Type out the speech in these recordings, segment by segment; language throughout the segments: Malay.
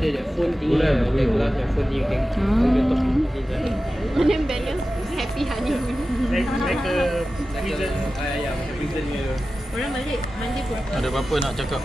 ada phone tinggi lah. Okay, kelas yang phone tinggi. Okay. Hmm. Mana banner happy honeymoon. Like, like a prison. Ayam, prison ni. Orang balik mandi pun. Ada apa-apa nak cakap?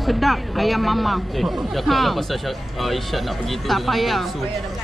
Sedap ayam mama. Eh, cakap lah pasal Syah, uh, Isyad nak pergi tu Tak payah.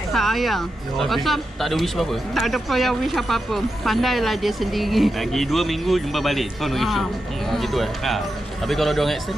Tak payah. Pasal Tak ada wish apa-apa? tak ada payah wish apa-apa. Pandailah dia sendiri. Lagi dua minggu jumpa balik. So no Ah. issue. Hmm, gitu eh. Ha. Tapi kalau dia orang extend,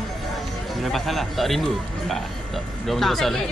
Mana pasal lah. tak rindu? Ha. Tak, dia orang pasal eh.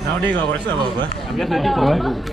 Nowadays got WhatsApp apa?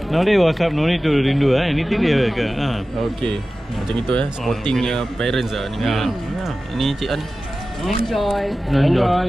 Nowadays WhatsApp no need to rindu eh. Anything dia ke. Ha. Okey. Macam itu eh, sportingnya parents lah ni. Ya. Ini Cik An. Enjoy. Enjoy.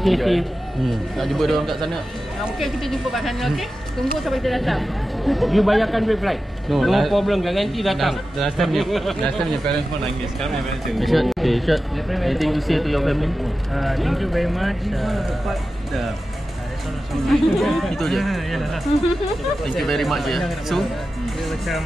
Enjoy. Hmm. Nak jumpa dia orang kat sana. Okey, kita jumpa kat sana, okey? Tunggu sampai dia datang. You bayarkan duit flight. No, No, last- problem, garanti datang. Last time ni, last time ni parents Pun nangis. Sekarang dia parents tengok. Isyad, okay, Isyad. Anything to say to your family? Uh, thank you very much. Uh, the Itu je. dah. Thank you very much ya. So, Dia macam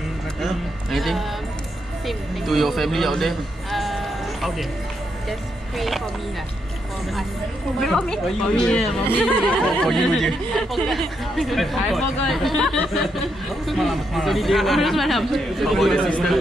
anything Same thing. to your family out there? Uh, out there. just pray for me lah. For me? For me, for me. For you je. I forgot. Tadi dia Terus malam. How about the sister?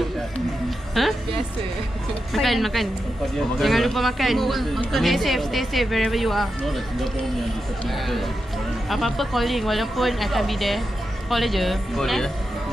Biasa. Makan, makan. Jangan lupa makan. Stay safe, stay safe wherever you are. Apa-apa calling walaupun I can't be there. Call aja. Call Eh?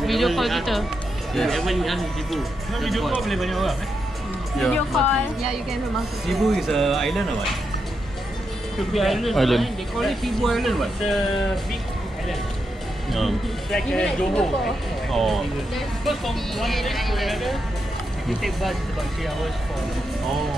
Video call kita. Yes. Nak video call boleh banyak orang eh? Video Yeah. call. Yeah, you can remark. Cebu is a island or what? Be island. Island. They call it Cebu Island what? It's a big island. It's like a like Johor. Oh. Because from one place to another, you take bus, it's about 3 hours for. Oh.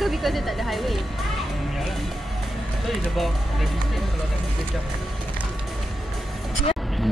Ke because dia tak ada highway. Hmm, ya lah. So it's about the distance kalau tak 3 jam.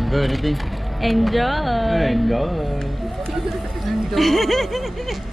Good, anything? Enjoy.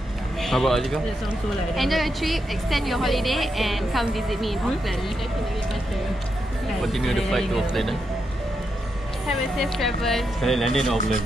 How about Alika? Enjoy your trip, extend your holiday and come visit me in Auckland. Continue the flight to Auckland eh? Have a safe travel. Saya landed in Auckland.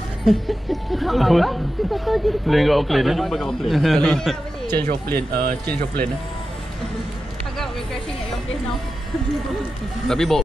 Plane kat Auckland eh? Jumpa kat Auckland. change of plane, uh, change of plane eh? Agak we're crashing at your place now. Tapi bawa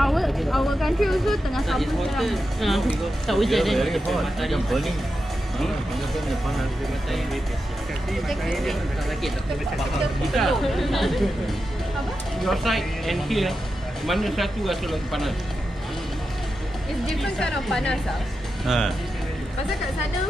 Our our country also tengah summer sekarang. Tak hujan yang Your side and here, mana satu rasa lagi panas? It's different kind of panas lah. Ha. Pasal kat sana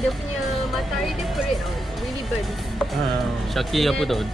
dia punya matahari dia parade tau. Really burns. Syaki apa tau?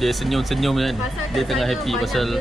Dia senyum-senyum kan? Pasal Dia tengah happy pasal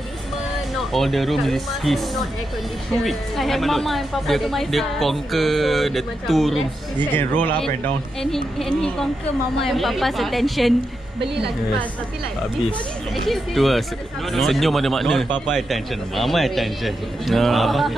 all the room is his. Air conditioned. I have mama and papa Dia, to my dia son. conquer the two rooms. He can roll up and down. And he and he conquer mama and papa's attention. Belilah kipas tapi like Habis. before this actually Tu lah, se- senyum ada makna. Not papa attention, mama attention. Ah.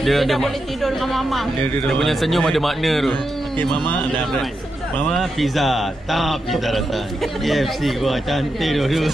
Dia ada mak, Boleh tidur dengan mama. Dia, dia, dia punya senyum ada makna tu. Okay, mama dah berat. Mama pizza. Tak pizza datang. KFC gua cantik dulu.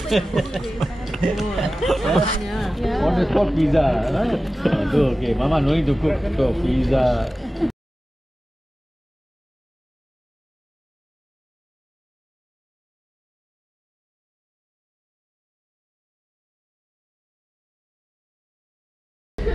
On the spot pizza. Ha? Tu okay. Mama no need to cook. Tu pizza.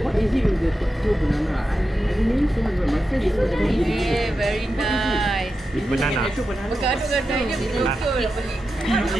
What is it with the texture banana? I, I really so much. My friend is so Yeah, very nice. With banana. Actual banana. Bergaduh-gaduh dia betul-betul lah beli.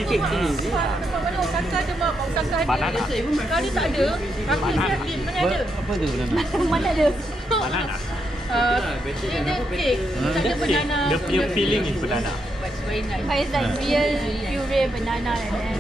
Cake sini. Mana Osaka ada mak, Osaka ada. Banana. Kali tak ada. Kaki siapin, mana ada? Apa tu banana? Mana ada? Banana. Uh, dia ada cake. Tak ada banana. The punya feeling is banana. But it's very nice. But it's like real puree banana like that.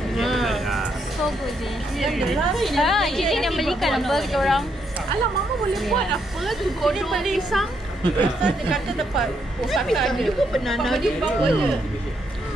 Ah. So good eh. Ah, kita yang belikan apa kita orang. Alah, mama boleh buat apa tu? Dia beli pisang. Dia kata tempat Osaka ada. Pun. Dia bawa je.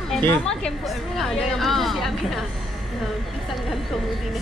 And Okay. mama can put a Jangan jangan Ah. macam si Amin lah. Ah, Pisang gantung sini.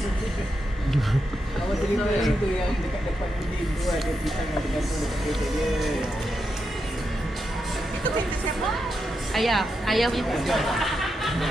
Awak terima itu yang dekat depan building tu ada pisang yang tergantung dekat kereta dia. Ayah, ayah punya pisang.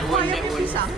Oh, ayam punya pisang.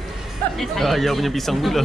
Ayah punya pisang pula.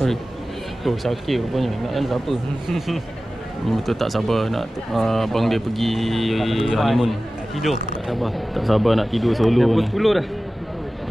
Sorry. Oh, Syakir rupanya. Nak kan siapa? Ni betul tak sabar nak uh, abang dia pergi honeymoon. Tidur. Tak sabar. Tak sabar nak tidur solo ni. 10 dah.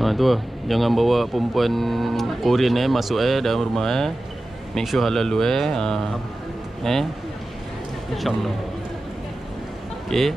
Ha tu lah. Jangan bawa perempuan Korean eh masuk eh dalam rumah eh. Make sure halal dulu eh. Ha. Eh. InsyaAllah. Okay.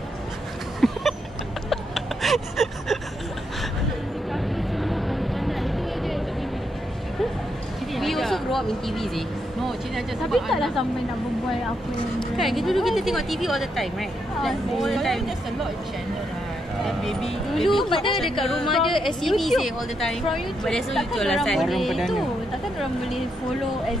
Grow up in TV sih. No, cerita aja Tapi taklah sampai nak berbual apa yang Kan kita dulu kita tengok TV all the time, right? Like all the time. There's a lot of channel lah. Then baby Dulu pada dekat rumah dia SCB sih all the time. From YouTube But there's no takkan YouTube orang last time. boleh tu Takkan orang boleh follow as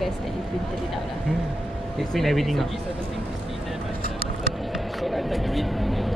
best that you've been turned out lah. They print everything out. Oh.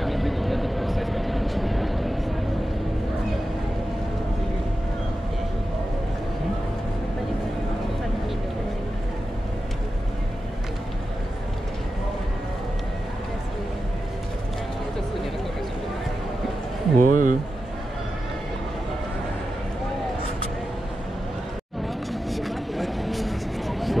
So,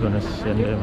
gonna send them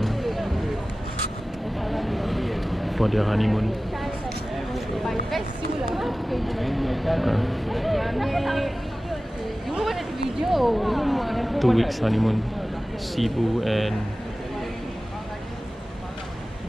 for their honeymoon. Uh, two weeks honeymoon, Cebu and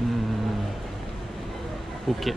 hmm, Phuket.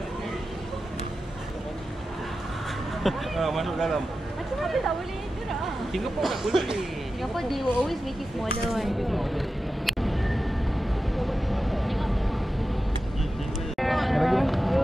Ha, masuk dalam. Mana tak boleh gerak ah? Singapore tak boleh. Singapore they will always make it smaller one.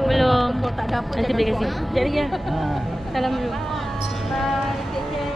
Belum. Nanti boleh kasih. Sekejap lagi lah. Salam dulu. Bye. Take care.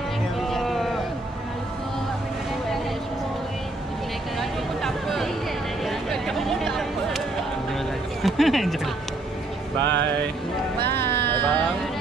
Bye. Bye.